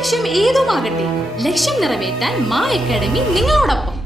ലക്ഷ്യം ഏതുമാകട്ടെ? ലക്ഷ്യം നിറവേറ്റാൻ മാ അക്കാഡമി നിങ്ങളോടൊപ്പം.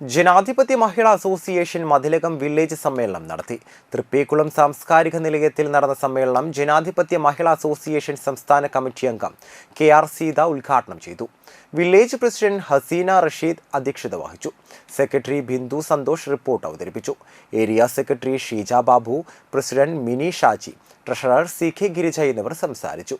ജനാധിപത്യ മഹിളാ അസോസിയേഷൻ മതിലകം വില്ലേജ് സമ്മേളനം നടത്തി. തൃപ്പേക്കുളം സാംസ്കാരിക നിലയത്തിൽ നടന്ന സമ്മേളനം ജനാധിപത്യ മഹിളാ അസോസിയേഷൻ സംസ്ഥാന കമ്മിറ്റി അംഗം കെ ആർ സീത ഉദ്ഘാടനം ചെയ്തു. വില്ലേജ് പ്രസിഡന്റ് ഹസീന റഷീദ് അധ്യക്ഷത വഹിച്ചു. സെക്രട്ടറി ബിന്ദു സന്തോഷ് റിപ്പോർട്ട് അവതരിപ്പിച്ചു. Area secretary Sheeja Babu president Mini Shaji treasurer C K Girija എന്നിവർ സംസാരിച്ചു.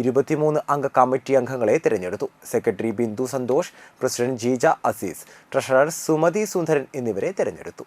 ഇരുപത്തിമൂന്ന് അംഗ കമ്മിറ്റി അംഗങ്ങളെ തിരഞ്ഞെടുത്തു. Secretary Bindu Santhosh president Jeeja Azeez treasurer Sumathi Sundaran എന്നിവരെ തിരഞ്ഞെടുത്തു.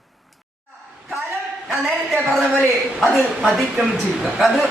നേരത്തെ പറഞ്ഞ പോലെ അത് അതിക്രമിച്ചിരിക്കുക. അത്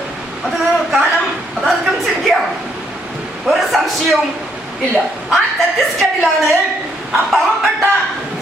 അത് കാലം അത് അതിക്രമിച്ചിരിക്കുക ഒരു സംശയവും ഇല്ല. ആ ഛത്തീസ്ഗഡിലാണ് ആ പാവപ്പെട്ട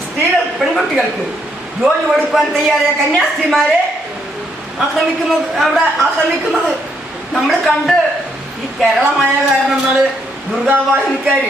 സ്ത്രീകൾ പെൺകുട്ടികൾക്ക് ജോലി കൊടുക്കാൻ തയ്യാറായ കന്യാസ്ത്രീമാരെ ആക്രമിക്കുന്നത് അവിടെ ആക്രമിക്കുന്നത്. നമ്മൾ കണ്ട് ഈ കേരളമായ കാരണം എന്നാൽ ദുർഗാവാഹിനിക്കാർ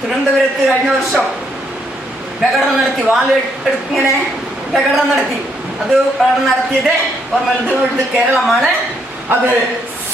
തിരുവനന്തപുരത്ത് കഴിഞ്ഞ വർഷം പ്രകടനം നടത്തി വാൽ ഇങ്ങനെ പ്രകടനം നടത്തി. അത് പ്രകടനം നടത്തിയത് ഓർമ്മ കേരളമാണ്. അത്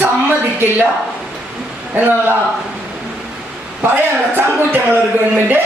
സമ്മതിക്കില്ല എന്നുള്ള പറയാനുള്ള സങ്കൂറ്റമുള്ള ഒരു ഗവൺമെന്റ്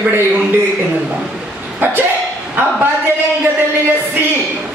ഇവിടെ ഉണ്ട് എന്നുള്ളതാണ്. പക്ഷേ ആ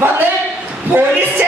വന്ന് പോലീസ്